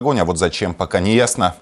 огонь, а вот зачем, пока не ясно.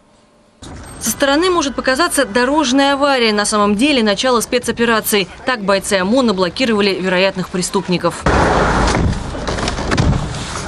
Со стороны может показаться дорожная авария. На самом деле начало спецоперации. Так бойцы ОМОНа блокировали вероятных преступников.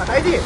Отойди!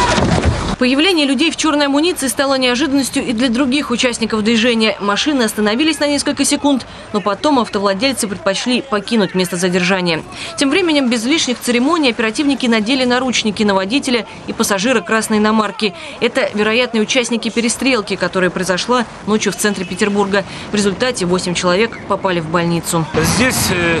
Появление людей в черной амуниции стало неожиданностью и для других участников движения. Машины остановились на несколько секунд, но потом автовладельцы предпочли покинуть место задержания. Тем временем, без лишних церемоний, оперативники надели наручники на водителя и пассажира красной иномарки. Это вероятные участники перестрелки, которая произошла ночью в центре Петербурга. В результате 8 человек попали в больницу. Здесь, э,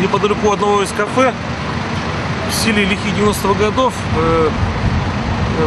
неподалеку одного из кафе, в стиле лихих 90-х годов, э,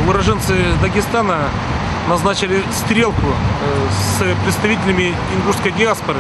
уроженцы Дагестана назначили стрелку э, с представителями ингушской диаспоры.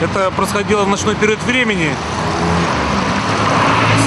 Это происходило в ночной период времени.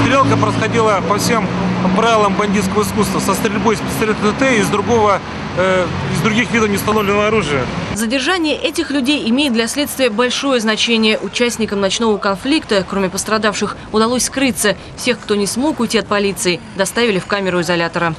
Стрелка происходила по всем правилам бандитского искусства, со стрельбой из пистолета ТТ и из другого э, из других видов неустановленного оружия. Задержание этих людей имеет для следствия большое значение. Участникам ночного конфликта, кроме пострадавших, удалось скрыться. Всех, кто не смог уйти от полиции, доставили в камеру изолятора.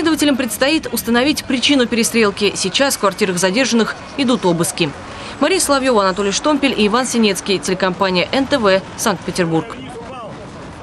Следователям предстоит установить причину перестрелки. Сейчас в квартирах задержанных идут обыски. Мария Соловьева, Анатолий Штомпель и Иван Синецкий. Телекомпания НТВ, Санкт-Петербург.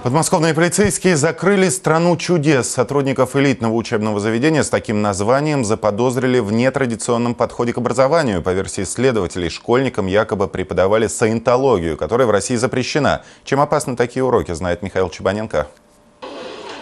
Подмосковные полицейские закрыли «Страну чудес». Сотрудников элитного учебного заведения с таким названием заподозрили в нетрадиционном подходе к образованию. По версии следователей, школьникам якобы преподавали саентологию, которая в России запрещена. Чем опасны такие уроки, знает Михаил Чебаненко.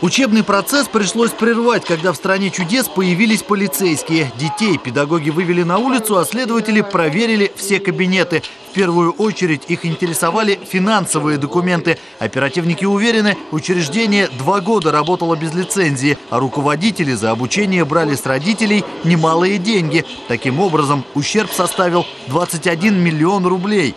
Учебный процесс пришлось прервать, когда в стране чудес появились полицейские. Детей педагоги вывели на улицу, а следователи проверили все кабинеты. Первую очередь их интересовали финансовые документы. Оперативники уверены, учреждение два года работало без лицензии, а руководители за обучение брали с родителей немалые деньги. Таким образом, ущерб составил 21 миллион рублей.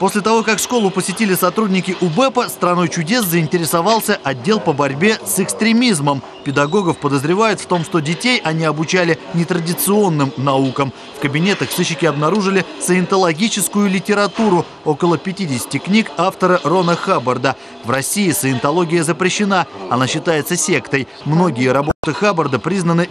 После того, как школу посетили сотрудники УБЭПа, страной чудес заинтересовался отдел по борьбе с экстремизмом. Педагогов подозревают в том, что детей они обучали нетрадиционным наукам. В кабинетах сыщики обнаружили саентологическую литературу, около 50 книг автора Рона Хаббарда. В России саентология запрещена, она считается сектой. Многие работы Хаббарда признаны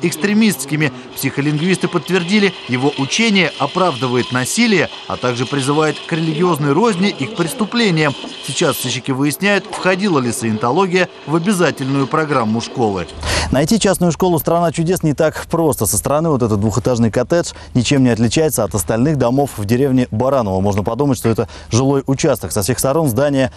экстремистскими. Психолингвисты подтвердили, его учение оправдывает насилие, а также призывает к религиозной розни и к преступлениям. Сейчас сыщики выясняют, входила ли саентология в обязательную программу школы. Найти частную школу «Страна чудес» не так просто. Со стороны вот этот двухэтажный коттедж ничем не отличается от остальных домов в деревне Бараново. Можно подумать, что это жилой участок. Со всех сторон здание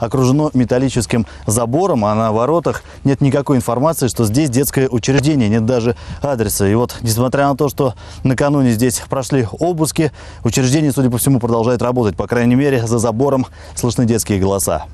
окружено металлическим забором, а на воротах нет никакой информации, что здесь детское учреждение, нет даже адреса. И вот, несмотря на то, что накануне здесь прошли обыски, учреждение, судя по всему, продолжает работать. По крайней мере, за забором слышны детские голоса.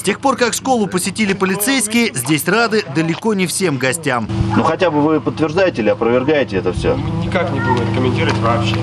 С тех пор, как школу посетили полицейские, здесь рады далеко не всем гостям. Ну хотя бы вы подтверждаете или опровергаете это все? Никак не буду комментировать вообще.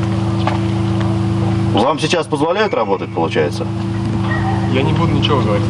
Вам сейчас позволяют работать, получается? Я не буду ничего говорить.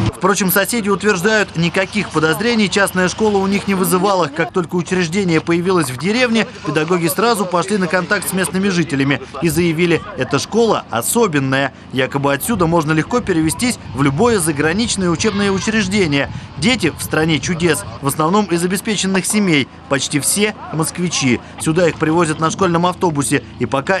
Впрочем, соседи утверждают, никаких подозрений частная школа у них не вызывала. Как только учреждение появилось в деревне, педагоги сразу пошли на контакт с местными жителями и заявили, эта школа особенная. Якобы отсюда можно легко перевестись в любое заграничное учебное учреждение. Дети в стране чудес, в основном из обеспеченных семей, почти все москвичи. Сюда их привозят на школьном автобусе, и пока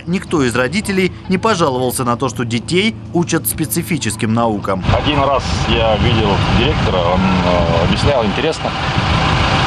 никто из родителей не пожаловался на то, что детей учат специфическим наукам. Один раз я видел директора, он э, объяснял интересно.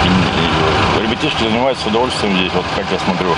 И, и ребятишки занимаются удовольствием здесь, вот как я смотрю,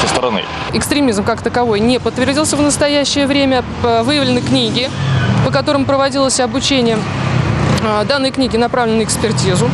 со стороны. Экстремизм как таковой не подтвердился в настоящее время. Выявлены книги, по которым проводилось обучение. Э, данные книги направлены на экспертизу.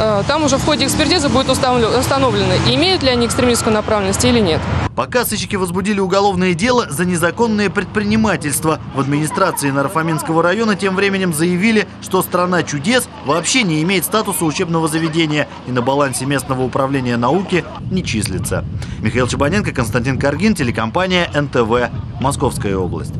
Э, там уже в ходе экспертизы будет установлено, имеют ли они экстремистскую направленность или нет. Пока сыщики возбудили уголовное дело за незаконное предпринимательство. В администрации Нарафаминского района тем временем заявили, что страна чудес вообще не имеет статуса учебного заведения и на балансе местного управления науки не числится. Михаил Чебаненко, Константин Каргин, телекомпания НТВ, Московская область.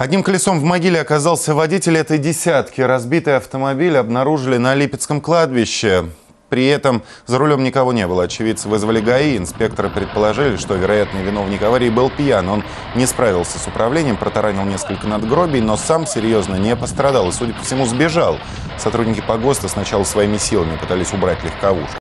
Одним колесом в могиле оказался водитель этой десятки. Разбитый автомобиль обнаружили на Липецком кладбище. При этом за рулем никого не было. Очевидцы вызвали ГАИ. Инспекторы предположили, что вероятный виновник аварии был пьян. Он не справился с управлением, протаранил несколько надгробий, но сам серьезно не пострадал и, судя по всему, сбежал. Сотрудники погоста сначала своими силами пытались убрать легковушку.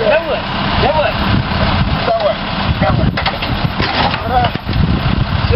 Давай, давай. Давай, давай. Раз. Все. В эко-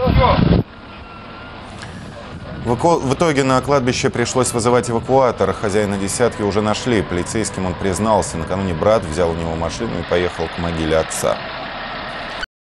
В итоге на кладбище пришлось вызывать эвакуатор. Хозяина десятки уже нашли. Полицейским он признался. Накануне брат взял у него машину и поехал к могиле отца.